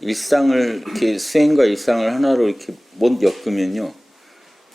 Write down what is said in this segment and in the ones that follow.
일상을 이렇게 수행과 일상을 하나로 이렇게 못 엮으면요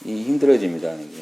이 힘들어집니다. 이게.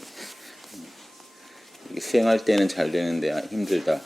수행할 때는 잘 되는데 아, 힘들다.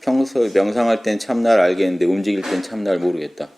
평소에 명상할 땐 참나를 알겠는데 움직일 땐 참나를 모르겠다.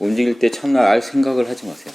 움직일 때 참나 알 생각을 하지 마세요.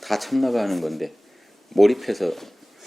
다 참나가 하는 건데 몰입해서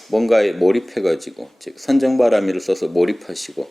뭔가에 몰입해가지고 즉 선정바람이를 써서 몰입하시고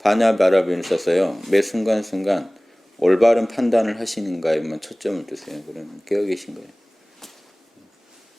반야바라비를 써서요 매 순간순간 올바른 판단을 하시는가에만 초점을 두세요. 그러면 깨어 계신 거예요.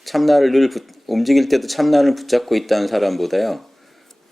참나를 늘 붙- 움직일 때도 참나를 붙잡고 있다는 사람보다요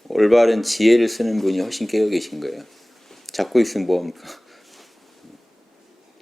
올바른 지혜를 쓰는 분이 훨씬 깨어 계신 거예요. 잡고 있으면 뭐합니까?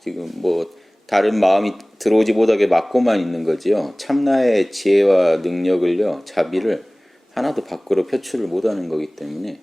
지금 뭐 다른 마음이 들어오지 못하게 막고만 있는 거지요. 참나의 지혜와 능력을요, 자비를 하나도 밖으로 표출을 못하는 거기 때문에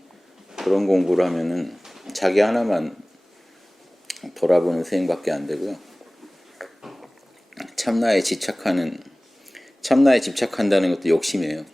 그런 공부를 하면은 자기 하나만 돌아보는 수행밖에 안 되고요. 참나에 집착하는 참나에 집착한다는 것도 욕심이에요.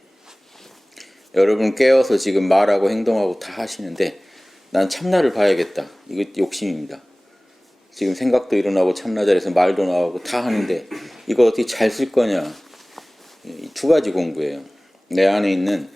여러분 깨어서 지금 말하고 행동하고 다 하시는데 난 참나를 봐야겠다. 이거 욕심입니다. 지금 생각도 일어나고 참나 자리에서 말도 나오고 다 하는데 이거 어떻게 잘 쓸 거냐? 이두 가지 공부예요. 내 안에 있는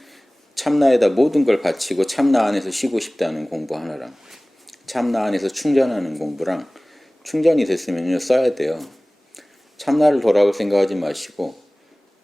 참나에다 모든 걸 바치고 참나 안에서 쉬고 싶다는 공부 하나랑 참나 안에서 충전하는 공부랑 충전이 됐으면요 써야 돼요. 참나를 돌아볼 생각하지 마시고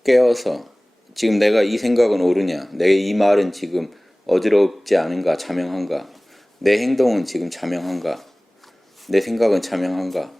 깨어서 지금 내가 이 생각은 옳으냐? 내 이 말은 지금 어지럽지 않은가? 자명한가? 내 행동은 지금 자명한가? 내 생각은 자명한가?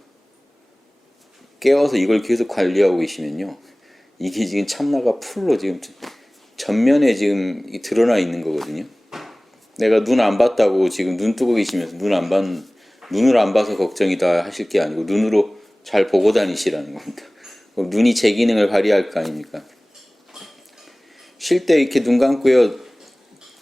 깨어서 이걸 계속 관리하고 계시면요. 이게 지금 참나가 풀로 지금 전면에 지금 이 드러나 있는 거거든요. 내가 눈 안 봤다고 지금 눈 뜨고 계시면서 눈 안 봤, 눈을 안 봐서 걱정이다 하실 게 아니고 눈으로 잘 보고 다니시라는 겁니다. 눈이 제 기능을 발휘할 거 아닙니까? 쉴 때 이렇게 눈 감고요.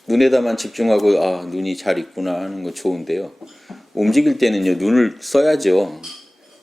눈에다만 집중하고 아 눈이 잘 있구나 하는 거 좋은데요. 움직일 때는요 눈을 써야죠.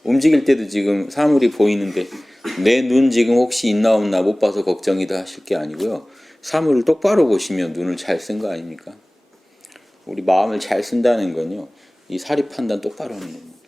움직일 때도 지금 사물이 보이는데 내 눈 지금 혹시 있나 없나 못 봐서 걱정이다 하실 게 아니고요. 사물을 똑바로 보시면 눈을 잘 쓴 거 아닙니까? 우리 마음을 잘 쓴다는 건요. 이 사리 판단 똑바로 하는 겁니다.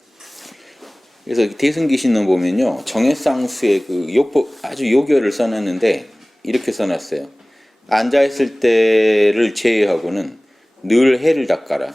그래서 대승기신론 보면요. 정해쌍수의 그 욕법 아주 요결을 써놨는데 이렇게 써놨어요. 앉아있을 때를 제외하고는 늘 해를 닦아라.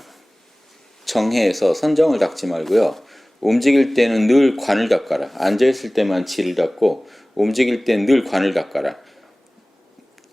정해에서 선정을 닦지 말고요. 움직일 때는 늘 관을 닦아라. 앉아있을 때만 지를 닦고 움직일 때는 늘 관을 닦아라.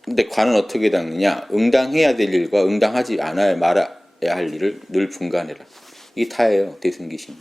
근데 관은 어떻게 닦느냐? 응당해야 될 일과 응당하지 않아야 말아야 할 일을 늘 분간해라. 이게 다예요. 대승기신.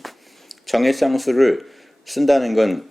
정해쌍수를 쓴다는 건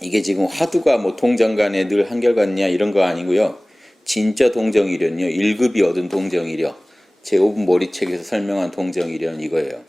이게 지금 화두가 뭐 동정간에 늘 한결같냐 이런 거 아니고요. 진짜 동정이련요. 1급이 얻은 동정이려. 제 5분 머리책에서 설명한 동정이련 이거예요.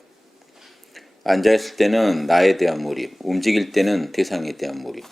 앉아있을 때는 나에 대한 몰입, 움직일 때는 대상에 대한 몰입.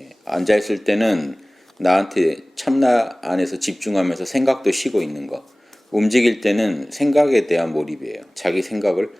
예, 앉아있을 때는 나한테 참나 안에서 집중하면서 생각도 쉬고 있는 거. 움직일 때는 생각에 대한 몰입이에요. 자기 생각을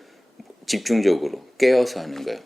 집중적으로 깨어서 하는 거예요.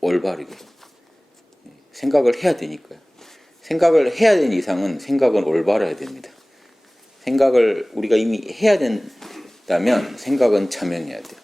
올바르게. 예, 생각을 해야 되니까요. 생각을 해야 되는 이상은 생각은 올바라야 됩니다. 생각을 우리가 이미 해야 된다면 생각은 자명해야 돼요.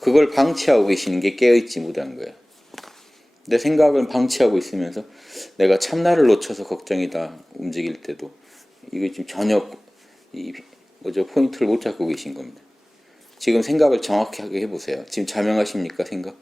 그걸 방치하고 계시는 게 깨어있지 못한 거예요. 내 생각을 방치하고 있으면서 내가 참나를 놓쳐서 걱정이다 움직일 때도 이거 지금 전혀 이 뭐죠 포인트를 못 잡고 계신 겁니다. 지금 생각을 정확하게 해보세요. 지금 자명하십니까 생각?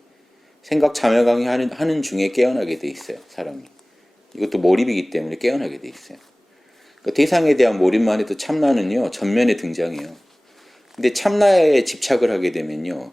생각 자명하게 하는, 하는 중에 깨어나게 돼 있어요 사람이. 이것도 몰입이기 때문에 깨어나게 돼 있어요. 그 대상에 대한 몰입만 해도 참나는요 전면에 등장해요. 근데 참나에 집착을 하게 되면요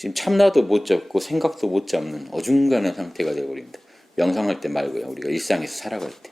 지금 참나도 못 잡고 생각도 못 잡는 어중간한 상태가 되어버립니다. 명상할 때 말고요 우리가 일상에서 살아갈 때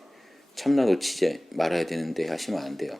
참나도 치지 말아야 되는데 하시면 안 돼요.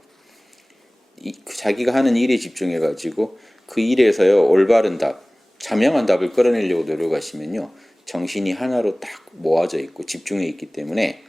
이, 그 자기가 하는 일에 집중해 가지고 그 일에서요 올바른 답, 자명한 답을 끌어내려고 노력하시면요 정신이 하나로 딱 모아져 있고 집중해 있기 때문에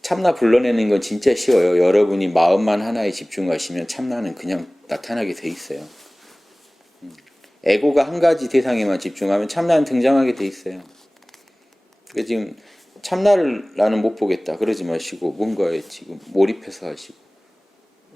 참나 불러내는 건 진짜 쉬워요. 여러분이 마음만 하나에 집중하시면 참나는 그냥 나타나게 돼 있어요. 음. 에고가 한 가지 대상에만 집중하면 참나는 등장하게 돼 있어요. 그러니까 지금 참나를 나는 못 보겠다 그러지 마시고 뭔가에 지금 몰입해서 하시고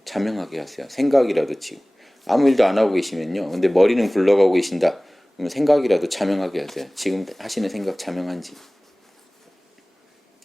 자명하게 하세요. 생각이라도 지금 아무 일도 안 하고 계시면요. 근데 머리는 굴러가고 계신다. 그러면 생각이라도 자명하게 하세요. 지금 하시는 생각 자명한지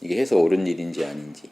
이게 해서 옳은 일인지 아닌지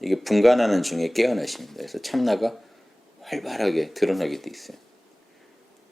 이게 분간하는 중에 깨어나십니다. 그래서 참나가 활발하게 드러나게 돼 있어요.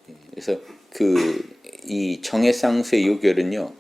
예, 그래서 그 이 정해상수의 요결은요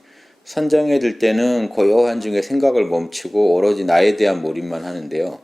선정해 들 때는 고요한 중에 생각을 멈추고 오로지 나에 대한 몰입만 하는데요.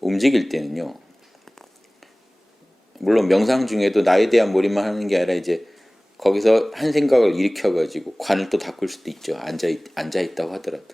움직일 때는요 물론 명상 중에도 나에 대한 몰입만 하는 게 아니라 이제 거기서 한 생각을 일으켜 가지고 관을 또 닦을 수도 있죠. 앉아 있, 앉아 있다고 하더라도.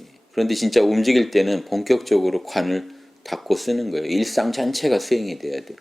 예, 그런데 진짜 움직일 때는 본격적으로 관을 닫고 쓰는 거예요. 일상 전체가 수행이 돼야 돼요.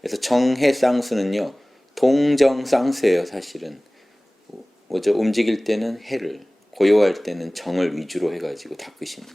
그래서 정해상수는요 동정쌍수예요 사실은. 뭐죠? 움직일 때는 해를 고요할 때는 정을 위주로 해가지고 닦으십니다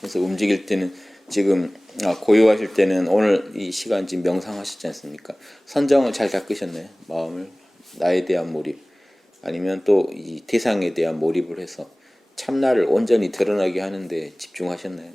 그래서 움직일 때는 지금 아, 고요하실 때는 오늘 이 시간 지금 명상하셨지 않습니까? 선정을 잘 닦으셨나요 마음을. 나에 대한 몰입. 아니면 또 이 대상에 대한 몰입을 해서 참나를 온전히 드러나게 하는데 집중하셨나요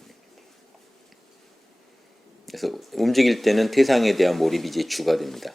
그래서 움직일 때는 태상에 대한 몰입이 이제 주가 됩니다.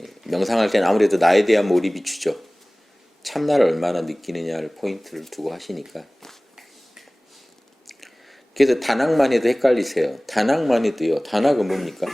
예, 명상할 때는 아무래도 나에 대한 몰입이 주죠. 참나를 얼마나 느끼느냐를 포인트를 두고 하시니까. 그래서 단학만 해도 헷갈리세요. 단학만 해도요. 단학은 뭡니까?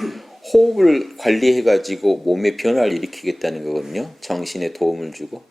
호흡을 관리해가지고 몸의 변화를 일으키겠다는 거거든요. 정신에 도움을 주고.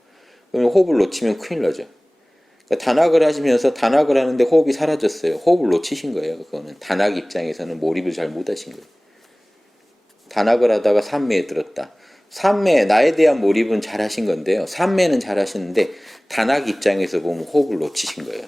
그러면 호흡을 놓치면 큰일 나죠. 그러니까 단학을 하시면서 단학을 하는데 호흡이 사라졌어요. 호흡을 놓치신 거예요. 그거는 단학 입장에서는 몰입을 잘 못하신 거예요. 단학을 하다가 삼매에 들었다. 삼매 나에 대한 몰입은 잘 하신 건데요. 삼매는 잘 하시는데 단학 입장에서 보면 호흡을 놓치신 거예요.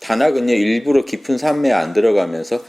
단학은요 일부러 깊은 삼매에 안 들어가면서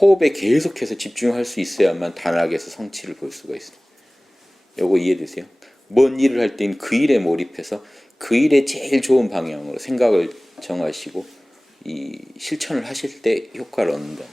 호흡에 계속해서 집중할 수 있어야만 단학에서 성취를 볼 수가 있어요. 요거 이해되세요? 뭔 일을 할 때는 그 일에 몰입해서 그 일에 제일 좋은 방향으로 생각을 정하시고 이 실천을 하실 때 효과를 얻는다.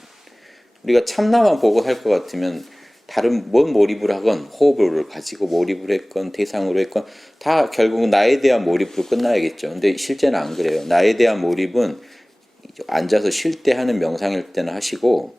우리가 참나만 보고 할것 같으면 다른 뭔 몰입을 하건 호흡을 가지고 몰입을 했건 대상으로 했건 다 결국은 나에 대한 몰입으로 끝나야겠죠. 근데 실제는 안 그래요. 나에 대한 몰입은 앉아서 쉴 때 하는 명상일 때는 하시고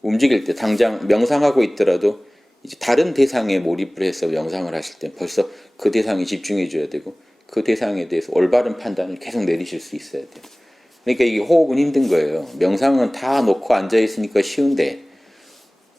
움직일 때 당장 명상하고 있더라도 이제 다른 대상에 몰입을 해서 명상을 하실 때 벌써 그 대상에 집중해 줘야 되고 그 대상에 대해서 올바른 판단을 계속 내리실 수 있어야 돼요. 그러니까 이게 호흡은 힘든 거예요. 명상은 다 놓고 앉아 있으니까 쉬운데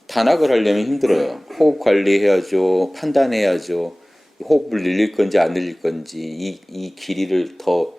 단학을 하려면 힘들어요. 호흡 관리해야죠. 판단해야죠. 호흡을 늘릴 건지 안 늘릴 건지 이, 이 길이를 더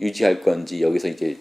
유지할 건지 여기서 이제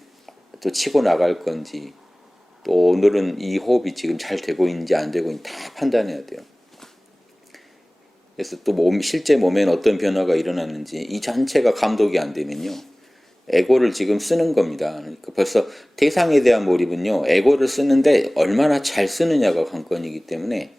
또 치고 나갈 건지 또 오늘은 이 호흡이 지금 잘 되고 있는지 안 되고 있는지 다 판단해야 돼요. 그래서 또 몸, 실제 몸에는 어떤 변화가 일어났는지 이 전체가 감독이 안 되면요. 에고를 지금 쓰는 겁니다. 그러니까 벌써 대상에 대한 몰입은요. 에고를 쓰는데 얼마나 잘 쓰느냐가 관건이기 때문에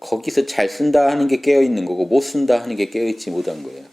거기서 잘 쓴다 하는 게 깨어 있는 거고 못 쓴다 하는 게 깨어 있지 못한 거예요.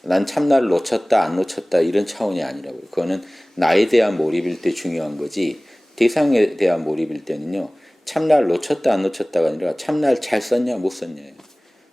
난 참나를 놓쳤다 안 놓쳤다 이런 차원이 아니라고요. 그거는 나에 대한 몰입일 때 중요한 거지 대상에 대한 몰입일 때는요. 참나를 놓쳤다 안 놓쳤다가 아니라 참나를 잘 썼냐 못 썼냐예요.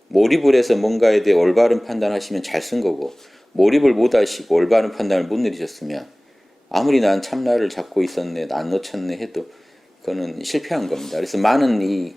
몰입을 해서 뭔가에 대해 올바른 판단하시면 잘 쓴 거고 몰입을 못 하시고 올바른 판단을 못 내리셨으면 아무리 난 참나를 잡고 있었네 안 놓쳤네 해도 그거는 실패한 겁니다. 그래서 많은 이,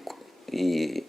이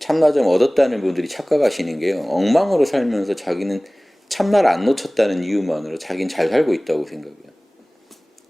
참나점 얻었다는 분들이 착각하시는 게요. 엉망으로 살면서 자기는 참나를 안 놓쳤다는 이유만으로 자기는 잘 살고 있다고 생각해요.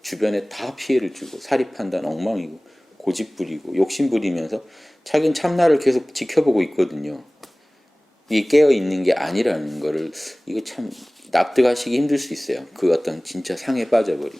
주변에 다 피해를 주고 사리 판단 엉망이고 고집 부리고 욕심 부리면서 자기는 참나를 계속 지켜보고 있거든요. 이 깨어 있는 게 아니라는 거를 이거 참 납득하시기 힘들 수 있어요. 그 어떤 진짜 상에 빠져버림.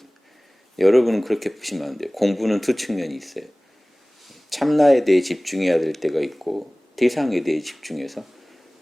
여러분은 그렇게 보시면 안 돼요. 공부는 두 측면이 있어요. 참나에 대해 집중해야 될 때가 있고 대상에 대해 집중해서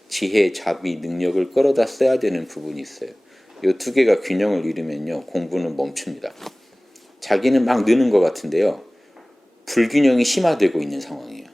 지혜, 자비, 능력을 끌어다 써야 되는 부분이 있어요. 이 두 개가 균형을 이루면요 공부는 멈춥니다. 자기는 막 느는 것 같은데요 불균형이 심화되고 있는 상황이에요.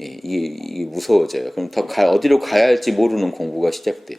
예, 이게, 이게 무서워져요. 그럼 더 가, 어디로 가야 할지 모르는 공부가 시작돼요.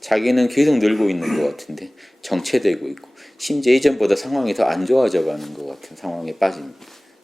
자기는 계속 늘고 있는 것 같은데 정체되고 있고 심지어 예전보다 상황이 더 안 좋아져 가는 것 같은 상황에 빠집니다.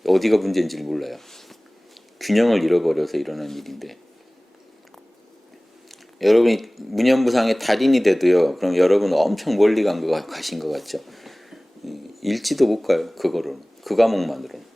어디가 문제인지 몰라요. 균형을 잃어버려서 일어난 일인데 여러분이 무념무상의 달인이 돼도요. 그럼 여러분 엄청 멀리 간 거 가신 것 같죠. 일지도 못 가요. 그거로는 그 과목만으로는.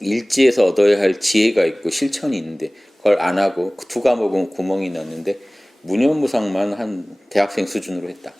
일지에서 얻어야 할 지혜가 있고 실천이 있는데 걸안 하고 그두 과목은 구멍이 났는데 무념무상만 한 대학생 수준으로 했다.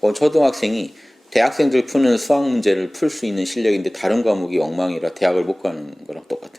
어, 초등학생이 대학생들 푸는 수학 문제를 풀 수 있는 실력인데 다른 과목이 엉망이라 대학을 못 가는 거랑 똑같아.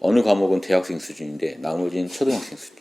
어느 과목은 대학생 수준인데 나머지는 초등학생 수준.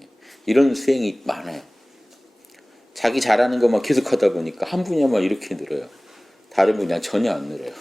예. 이런 수행이 많아요. 자기 잘하는 것만 계속 하다 보니까 한 분야만 이렇게 늘어요. 다른 분야 전혀 안 늘어요.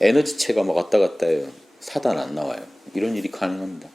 에너지체가 막 왔다 갔다 해요. 사단 안 나와요. 이런 일이 가능합니다.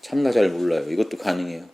참나 잘 몰라요. 이것도 가능해요.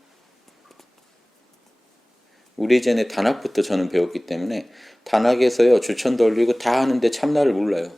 우리 예전에 단학부터 저는 배웠기 때문에 단학에서요 주천도 올리고 다 하는데 참나를 몰라요.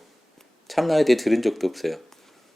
참나에 대해 들은 적도 없어요.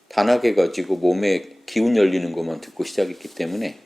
단학해 가지고 몸에 기운 열리는 것만 듣고 시작했기 때문에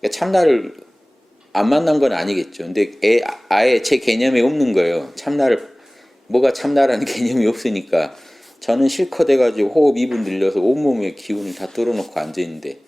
그러니까 참나를 안 만난 건 아니겠죠. 근데 애, 아예 제 개념에 없는 거예요. 참나를 뭐가 참나라는 개념이 없으니까 저는 실컷 해가지고 호흡 2분 늘려서 온몸에 기운을 다 뚫어놓고 앉아있는데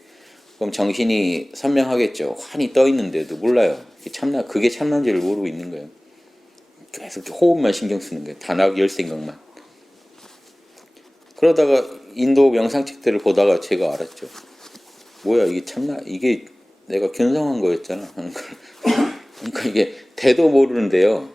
그럼 정신이 선명하겠죠. 환히 떠 있는데도 몰라요. 참나 그게 참나인지를 모르고 있는 거예요. 계속 호흡만 신경 쓰는 거예요. 단학 열 생각만. 그러다가 인도 명상책들을 보다가 제가 알았죠. 뭐야 이게 참나 이게 내가 견성한 거였잖아. 그러니까 이게 대도 모르는데요.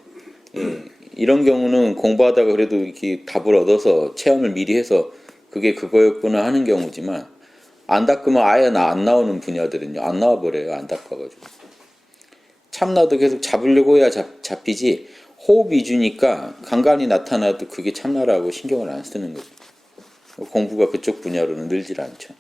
예, 이런 경우는 공부하다가 그래도 이렇게 답을 얻어서 체험을 미리 해서 그게 그거였구나 하는 경우지만 안 닦으면 아예 나 안 나오는 분야들은요. 안 나와 버려요 안 닦아가지고. 참나도 계속 잡으려고 해야 잡, 잡히지. 호흡 위주니까 간간히 나타나도 그게 참나라고 신경을 안 쓰는 거죠 공부가 그쪽 분야로는 늘질 않죠.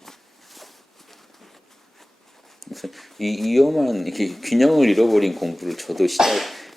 그래서 이 위험한 이렇게 균형을 잃어버린 공부를 저도 시작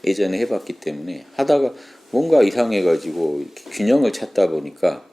예전에 해봤기 때문에 하다가 뭔가 이상해가지고 균형을 찾다 보니까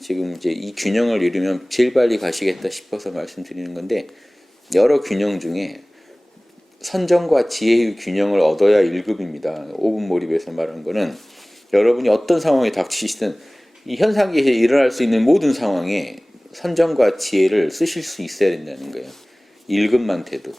지금 이제 이 균형을 이루면 제일 빨리 가시겠다 싶어서 말씀드리는 건데 여러 균형 중에 선정과 지혜의 균형을 얻어야 1급입니다. 5분 몰입에서 말한 거는 여러분이 어떤 상황에 닥치시든 이 현상계에서 일어날 수 있는 모든 상황에 선정과 지혜를 쓰실 수 있어야 된다는 거예요. 1급만 돼도.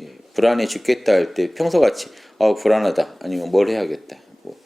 예, 불안해 죽겠다 할 때 평소같이 아 불안하다. 아니면 뭘 해야겠다. 뭐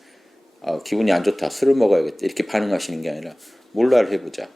아, 기분이 안 좋다. 술을 먹어야겠다. 이렇게 반응하시는 게 아니라 몰라를 해보자.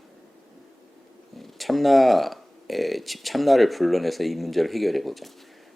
참나의 집 참나를 불러내서 이 문제를 해결해 보자.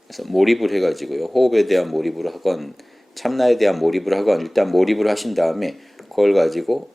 그래서 몰입을 해가지고요. 호흡에 대한 몰입을 하건 참나에 대한 몰입을 하건 일단 몰입을 하신 다음에 그걸 가지고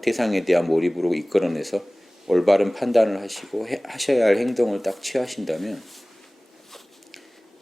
대상에 대한 몰입으로 이끌어내서 올바른 판단을 하시고 해, 하셔야 할 행동을 딱 취하신다면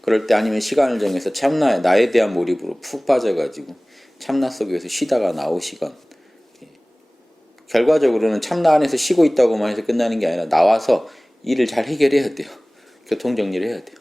그럴 때 아니면 시간을 정해서 참나 나에 대한 몰입으로 푹 빠져가지고 참나 속에서 쉬다가 나오시건 예. 결과적으로는 참나 안에서 쉬고 있다고만 해서 끝나는 게 아니라 나와서 일을 잘 해결해야 돼요. 교통 정리를 해야 돼요.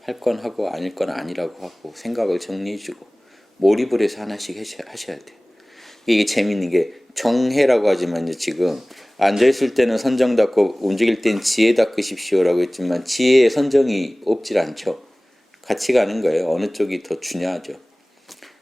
할 건 하고 아닐 건 아니라고 하고 생각을 정리해주고 몰입을 해서 하나씩 하셔야, 돼요. 이게 재밌는 게 정해라고 하지만 지금 앉아 있을 때는 선정 닦고 움직일 땐 지혜 닦으십시오라고 했지만 지혜의 선정이 없질 않죠. 같이 가는 거예요. 어느 쪽이 더 중요하죠.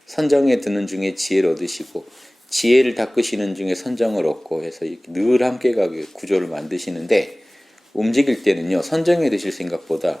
선정에 드는 중에 지혜를 얻으시고 지혜를 닦으시는 중에 선정을 얻고 해서 이렇게 늘 함께 가게 구조를 만드시는데 움직일 때는요 선정에 드실 생각보다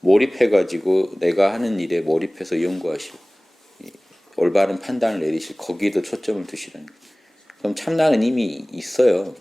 몰입해가지고 내가 하는 일에 몰입해서 연구하시고 이 올바른 판단을 내리실 거기에도 초점을 두시라는 거예요. 그럼 참나는 이미 있어요.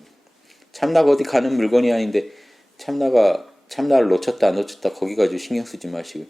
참나가 어디 가는 물건이 아닌데 참나가 참나를 놓쳤다 안 놓쳤다 거기 가지고 신경 쓰지 마시고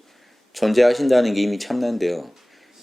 존재하신다는 게 이미 참나인데요.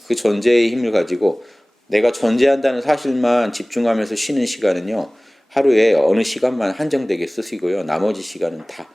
그 존재의 힘을 가지고 내가 존재한다는 사실만 집중하면서 쉬는 시간은요. 하루에 어느 시간만 한정되게 쓰시고요. 나머지 시간은 다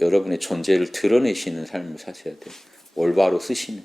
여러분의 존재를 드러내시는 삶을 사셔야 돼요. 올바로 쓰시는.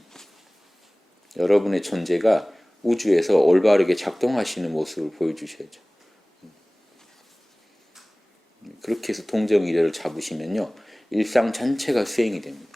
여러분의 존재가 우주에서 올바르게 작동하시는 모습을 보여주셔야죠. 그렇게 해서 동정이래를 잡으시면요. 일상 전체가 수행이 됩니다.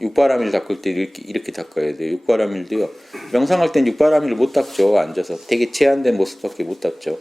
육바라밀 닦을 때 이렇게, 이렇게 닦아야 돼요. 육바라밀도요. 명상할 땐 육바라밀을 못 닦죠. 앉아서. 되게 제한된 모습밖에 못 닦죠.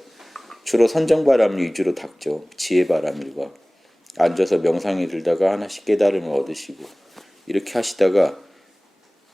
주로 선정바라밀 위주로 닦죠. 지혜바라밀과. 앉아서 명상에 들다가 하나씩 깨달음을 얻으시고. 이렇게 하시다가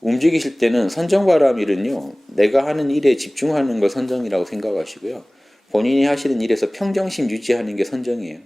움직이실 때는 선정바라밀은요. 내가 하는 일에 집중하는 걸 선정이라고 생각하시고요. 본인이 하시는 일에서 평정심 유지하는 게 선정이에요.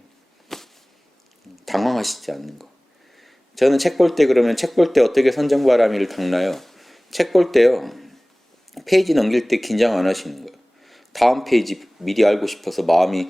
당황하시지 않는 거. 저는 책 볼 때 그러면 책 볼 때 어떻게 선정바람이를 닦나요? 책 볼 때요. 페이지 넘길 때 긴장 안 하시는 거예요. 다음 페이지 미리 알고 싶어서 마음이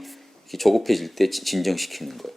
조급해질 때 진- 진정시키는 거예요.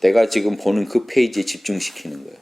내가 지금 보는 그 페이지에 집중시키는 거예요.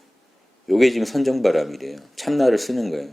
요게 지금 선정바람이래요. 참나를 쓰는 거예요.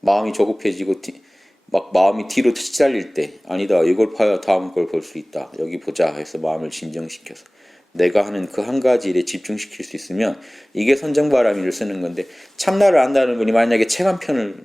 마음이 조급해지고 뒤- 막 마음이 뒤로 치달릴 때 아니다 이걸 봐야 다음 걸 볼 수 있다. 여기 보자 해서 마음을 진정시켜서 내가 하는 그 한 가지 일에 집중시킬 수 있으면 이게 선정바람이를 쓰는 건데 참나를 안다는 분이 만약에 책 한 편을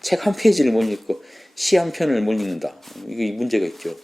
책 한 페이지를 못 읽고 시 한 편을 못 읽는다. 이게 문제가 있죠.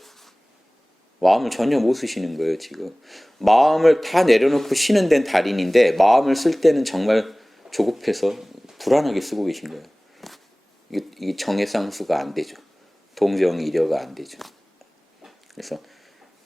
마음을 전혀 못 쓰시는 거예요 지금. 마음을 다 내려놓고 쉬는 데는 달인인데 마음을 쓸 때는 정말 조급해서 불안하게 쓰고 계신 거예요 이게, 정해상수가 안 되죠. 동정이려가 안 되죠. 그래서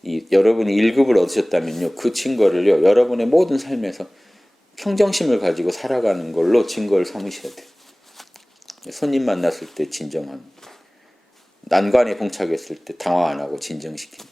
이 여러분이 1급을 얻으셨다면요. 그 증거를요. 여러분의 모든 삶에서 평정심을 가지고 살아가는 걸로 증거를 삼으셔야 돼요. 손님 만났을 때 진정한 난관에 봉착했을 때 당황 안 하고 진정시키는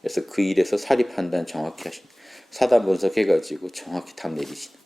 그래서 그 일에서 사리 판단 정확히 하시는 사단 분석해가지고 정확히 답 내리시는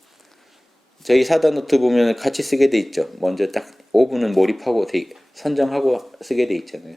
저희 사단 노트 보면 같이 쓰게 돼 있죠. 먼저 딱 5분은 몰입하고 돼- 선정하고 쓰게 돼 있잖아요.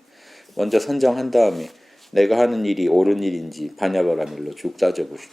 먼저 선정한 다음에 내가 하는 일이 옳은 일인지 반야바라밀로 쭉 따져보시고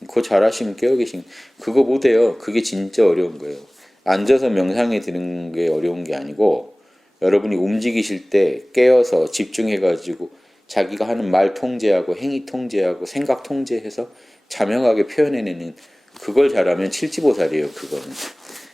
그거 잘하시면 깨어 계신 그거 못해요. 그게 진짜 어려운 거예요. 앉아서 명상에 드는 게 어려운 게 아니고 여러분이 움직이실 때 깨어서 집중해가지고 자기가 하는 말 통제하고 행위 통제하고 생각 통제해서 자명하게 표현해내는 그걸 잘하면 칠지보살이에요. 그거는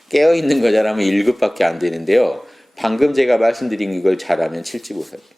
깨어 있는 거 잘하면 1급밖에 안 되는데요. 방금 제가 말씀드린 이걸 잘하면 칠지보살이에요.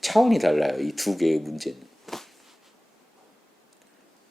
차원이 달라요. 이 두 개의 문제는.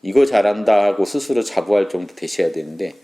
이거 잘한다 하고 스스로 자부할 정도 되셔야 되는데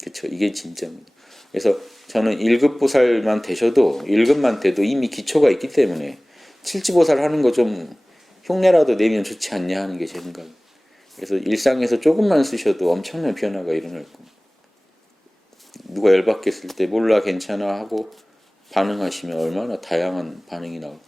그렇죠. 이게 진짜입니다. 그래서 저는 1급 보살만 되셔도 1급만 돼도 이미 기초가 있기 때문에 칠지보살 하는 거 좀 흉내라도 내면 좋지 않냐 하는 게 제 생각. 그래서 일상에서 조금만 쓰셔도 엄청난 변화가 일어날 겁니다. 누가 열받겠을 때 몰라 괜찮아 하고 반응하시면 얼마나 다양한 반응이 나올까.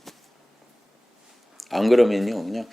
안 그러면요 그냥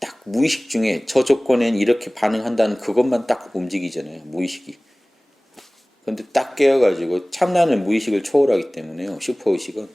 딱 무의식 중에 저 조건엔 이렇게 반응한다는 그것만 딱 움직이잖아요 무의식이. 근데 딱 깨어가지고 참나는 무의식을 초월하기 때문에요. 슈퍼의식은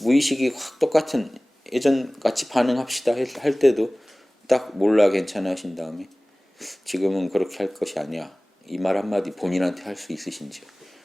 무의식이 확 똑같은 예전 같이 반응합시다 할- 할 때도 딱 몰라 괜찮아 하신 다음에 지금은 그렇게 할 것이 아니야. 이 말 한마디 본인한테 할 수 있으신지요?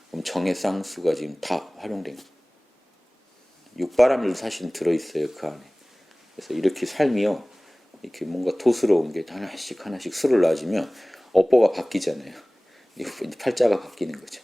그럼 정의 쌍수가 지금 다 활용된. 육바람을 사실은 들어있어요 그 안에. 그래서 이렇게 삶이요 이렇게 뭔가 토스러운 게 하나씩 하나씩 술을 놔주면 업보가 바뀌잖아요. 팔자가 바뀌는 거죠.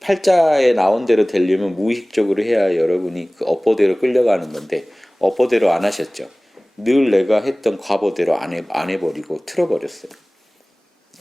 팔자에 나온 대로 되려면 무의식적으로 해야 여러분이 그 업보대로 끌려가는 건데 업보대로 안 하셨죠. 늘 내가 했던 과보대로 안, 해, 안 해버리고 틀어버렸어요.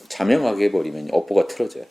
자명하게 해버리면 업보가 틀어져요.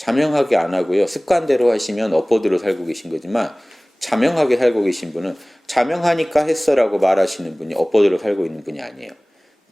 자명하게 안 하고요. 습관대로 하시면 업보대로 살고 계신 거지만 자명하게 살고 계신 분은 자명하니까 했어라고 말하시는 분이 업보대로 살고 있는 분이 아니에요.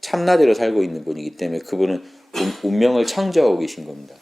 참나대로 살고 있는 분이기 때문에 그분은 운- 운명을 창조하고 계신 겁니다.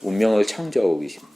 운명을 창조하고 계십니다.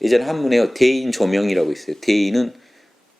예전에 한문에요. 대인 조명이라고 있어요. 대인은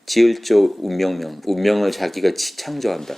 지을조 운명명, 운명을 자기가 지- 창조한다.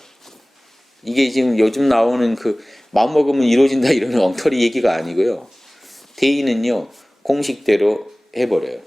이게 지금 요즘 나오는 그 마음먹으면 이루어진다 이런 엉터리 얘기가 아니고요. 대인은요 공식대로 해버려요.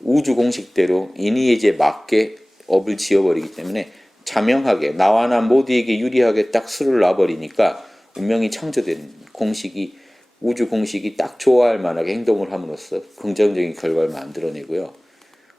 우주 공식대로 인의예제 맞게 업을 지어버리기 때문에 자명하게 나와 나 모두에게 유리하게 딱 수를 놔버리니까 운명이 창조되는 공식이 우주 공식이 딱 좋아할 만하게 행동을 함으로써 긍정적인 결과를 만들어내고요.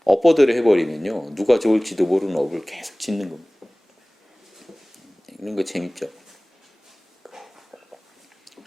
업보대로 해버리면요 누가 좋을지도 모르는 업을 계속 짓는 겁니다. 이런 거 재밌죠.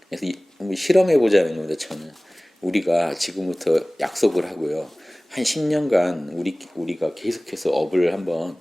그래서 이- 실험해 보자는 겁니다. 저는 우리가 지금부터 약속을 하고요. 한 10년간 우리 우리가 계속해서 업을 한번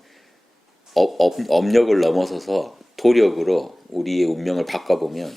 업, 업, 업력을 넘어서서 도력으로 우리의 운명을 바꿔보면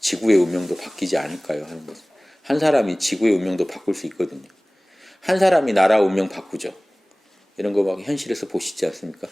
지구의 운명도 바뀌지 않을까요? 하는 거죠. 한 사람이 지구의 운명도 바꿀 수 있거든요. 한 사람이 나라 운명 바꾸죠. 이런 거 막 현실에서 보시지 않습니까?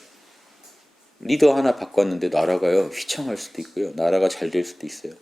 리더 하나 바꿨는데 나라가요 휘청할 수도 있고요. 나라가 잘 될 수도 있어요.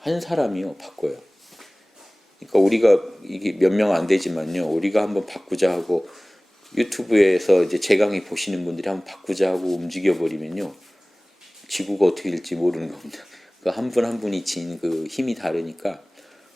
한 사람이요 바꿔요. 그러니까 우리가 이게 몇 명 안 되지만요. 우리가 한번 바꾸자 하고 유튜브에서 이제 제 강의 보시는 분들이 한번 바꾸자 하고 움직여 버리면요. 지구가 어떻게 될지 모르는 겁니다. 그한분 한 분이 진그 힘이 다르니까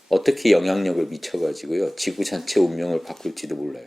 어떻게 영향력을 미쳐 가지고요. 지구 전체 운명을 바꿀지도 몰라요.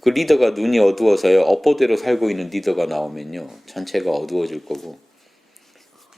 그 리더가 눈이 어두워서요 업보대로 살고 있는 리더가 나오면요 전체가 어두워질 거고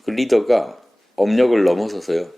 그 리더가 업력을 넘어서서요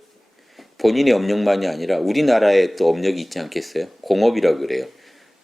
본인의 업력만이 아니라 우리나라에 또 업력이 있지 않겠어요? 공업이라고 그래요.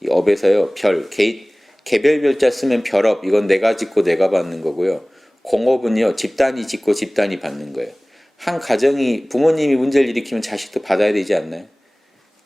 이 업에서요 별 개, 개별 별자 쓰면 별업 이건 내가 짓고 내가 받는 거고요. 공업은요 집단이 짓고 집단이 받는 거예요. 한 가정이 부모님이 문제를 일으키면 자식도 받아야 되지 않나요?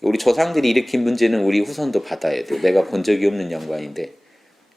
우리 조상들이 일으킨 문제는 우리 후손도 받아야 돼. 내가 본 적이 없는 양반인데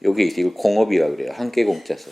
요게 이걸 공업이라 그래요. 한개 공짜 써.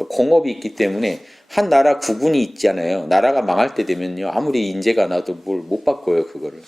그러니까 공업이 있기 때문에 한 나라 구분이 있잖아요. 나라가 망할 때 되면요. 아무리 인재가 나도 뭘 못 바꿔요, 그거를.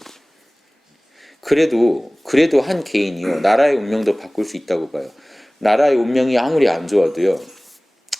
그래도 그래도 한 개인이요. 나라의 운명도 바꿀 수 있다고 봐요. 나라의 운명이 아무리 안 좋아도요.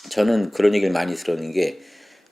저는 그런 얘기를 많이 들었는 게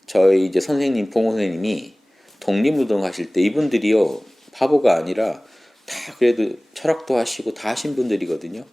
저희 이제 선생님 봉호 선생님이 독립운동 하실 때 이분들이요. 바보가 아니라 다 그래도 철학도 하시고 다 하신 분들이거든요.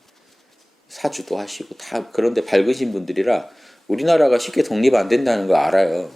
사주도 하시고 다 그런데 밝으신 분들이라 우리나라가 쉽게 독립 안 된다는 거 알아요.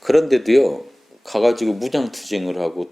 그런데도요, 가가지고 무장투쟁을 하고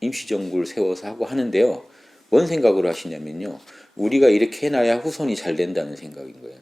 임시정부를 세워서 하고 하는데요. 뭔 생각을 하시냐면요. 우리가 이렇게 해놔야 후손이 잘 된다는 생각인 거예요.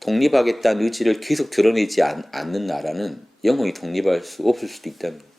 독립하겠다는 의지를 계속 드러내지 않, 않는 나라는 영원히 독립할 수 없을 수도 있다는 거예요.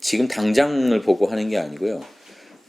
지금 당장을 보고 하는 게 아니고요.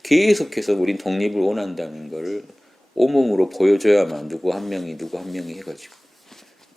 계속해서 우린 독립을 원한다는 걸 온몸으로 보여줘야만 누구 한 명이 누구 한 명이 해가지고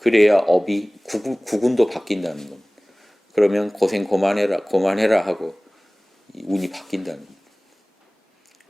그래야 업이 구군, 구군도 바뀐다는 겁니다. 그러면 고생 그만해라 그만해라 하고 이 운이 바뀐다는.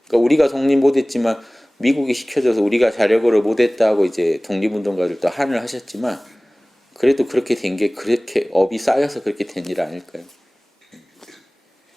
그러니까 우리가 독립 못했지만 미국이 시켜줘서 우리가 자력으로 못했다고 이제 독립운동가들도 한을 하셨지만 그래도 그렇게 된 게 그렇게 업이 쌓여서 그렇게 된 일 아닐까요?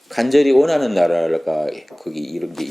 간절히 원하는 나라가 거기 이런 게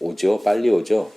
오죠 빨리 오죠.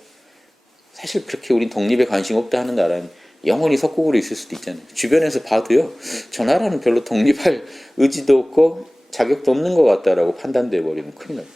사실 그렇게 우린 독립에 관심 없다 하는 나라는 영원히 석국으로 있을 수도 있잖아요. 주변에서 봐도요, 저 나라는 별로 독립할 의지도 없고 자격도 없는 것 같다라고 판단돼 버리면 큰일 나요.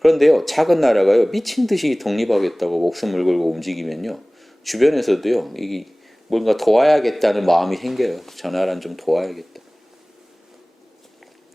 그런데요, 작은 나라가요 미친 듯이 독립하겠다고 목숨을 걸고 움직이면요, 주변에서도요 이게 뭔가 도와야겠다는 마음이 생겨요. 저 나라는 좀 도와야겠다.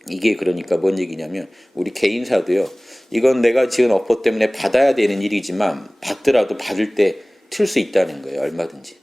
이게 그러니까 뭔 얘기냐면 우리 개인사도요. 이건 내가 지은 업보 때문에 받아야 되는 일이지만 받더라도 받을 때 틀 수 있다는 거예요. 얼마든지.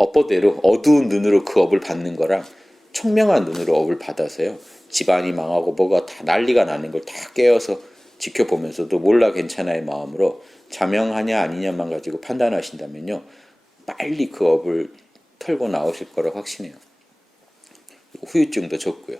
업보대로 어두운 눈으로 그 업을 받는 거랑 총명한 눈으로 업을 받아서요. 집안이 망하고 뭐가 다 난리가 나는 걸 다 깨어서 지켜보면서도 몰라 괜찮아의 마음으로 자명하냐 아니냐만 가지고 판단하신다면요. 빨리 그 업을 털고 나오실 거라 확신해요. 후유증도 적고요.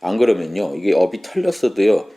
안 그러면요. 이게 업이 털렸어도요.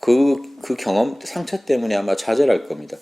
그, 그 경험, 상처 때문에 아마 좌절할 겁니다.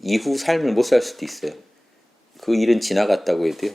이후 삶을 못 살 수도 있어요. 그 일은 지나갔다고 해도 요.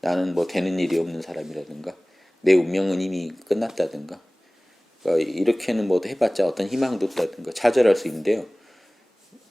나는 뭐 되는 일이 없는 사람이라든가 내 운명은 이미 끝났다든가 그러니까 이렇게는 뭐 해봤자 어떤 희망도 없다든가 좌절할 수 있는데요.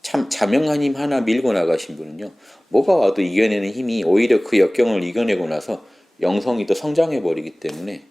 참 자명한 힘 하나 밀고 나가신 분은요. 뭐가 와도 이겨내는 힘이 오히려 그 역경을 이겨내고 나서 영성이 더 성장해 버리기 때문에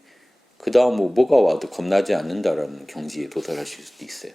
그 다음 뭐 뭐가 와도 겁나지 않는다라는 경지에 도달하실 수도 있어요.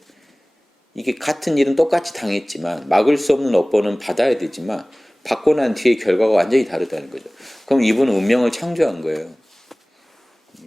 이게 같은 일은 똑같이 당했지만 막을 수 없는 업보는 받아야 되지만 받고 난 뒤에 결과가 완전히 다르다는 거죠. 그럼 이분은 운명을 창조한 거예요.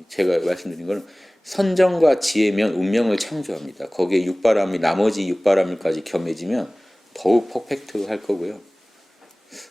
제가 말씀드린 거는 선정과 지혜면 운명을 창조합니다. 거기에 육바람이 나머지 육바람을까지 겸해지면 더욱 퍼펙트 할 거고요.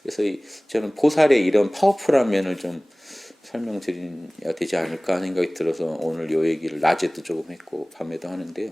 그래서 이- 저는 보살의 이런 파워풀한 면을 좀 설명드려야 되지 않을까 하는 생각이 들어서 오늘 요 얘기를 낮에도 조금 했고 밤에도 하는데요.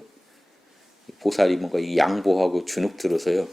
보살이 뭔가 이 양보하고 주눅 들어서요.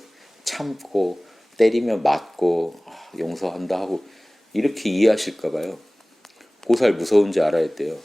참고 때리면 맞고 아, 용서한다 하고 이렇게 이해하실까 봐요. 보살 무서운지 알아야 돼요.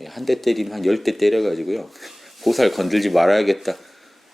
예, 한대 때리면 한 열 대 때려가지고요. 보살 건들지 말아야겠다.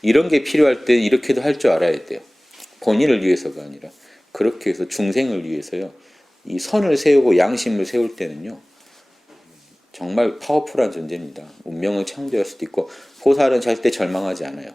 이런 게 필요할 때 이렇게도 할 줄 알아야 돼요. 본인을 위해서가 아니라 그렇게 해서 중생을 위해서요. 이 선을 세우고 양심을 세울 때는요. 정말 파워풀한 존재입니다. 운명을 창조할 수도 있고 보살은 절대 절망하지 않아요.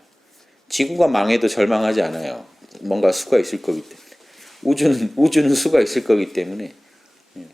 지구가 망해도 절망하지 않아요. 뭔가 수가 있을 거기 때문에 우주는 우주는 수가 있을 거기 때문에 예.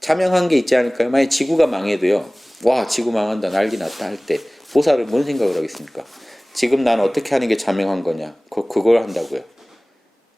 자명한 게 있지 않을까요? 만약 지구가 망해도요. 와 지구 망한다 난리 났다 할 때 보살은 뭔 생각을 하겠습니까? 지금 난 어떻게 하는 게 자명한 거냐? 그 그걸 한다고요.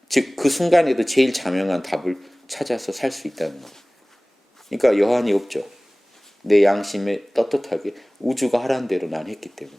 즉 그 순간에도 제일 자명한 답을 찾아서 살 수 있다는 거예요. 그러니까 여한이 없죠. 내 양심에 떳떳하게 우주가 하라는 대로 난 했기 때문에.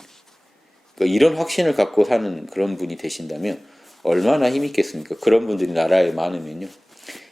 그러니까 이런 확신을 갖고 사는 그런 분이 되신다면 얼마나 힘있겠습니까? 그런 분들이 나라에 많으면요.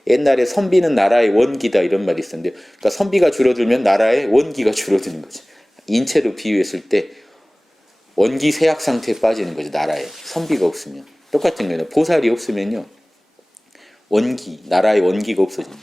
옛날에 선비는 나라의 원기다 이런 말이 있었는데, 그러니까 선비가 줄어들면 나라의 원기가 줄어드는 거죠. 인체로 비유했을 때 원기 쇠약 상태에 빠지는 거죠. 나라에 선비가 없으면 똑같은 거예요. 보살이 없으면요, 원기 나라의 원기가 없어집니다.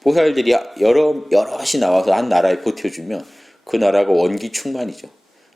보살들이 여러 여럿이 나와서 한 나라에 버텨주면 그 나라가 원기 충만이죠.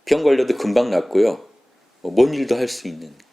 병 걸려도 금방 낫고요. 뭐뭔 일도 할 수 있는 그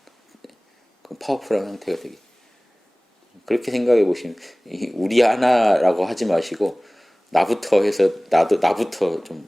파워풀한 상태가 되게 그렇게 생각해 보시면 이 우리 하나라고 하지 마시고 나부터 해서 나도 나부터 좀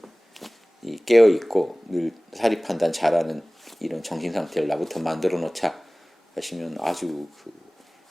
깨어 있고 늘 사리 판단 잘하는 이런 정신 상태를 나부터 만들어 놓자 하시면 아주 그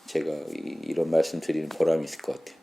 제가 이- 이런 말씀 드리는 보람이 있을 것 같아요.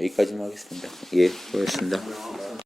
여기까지만 하겠습니다. 예, 고맙습니다.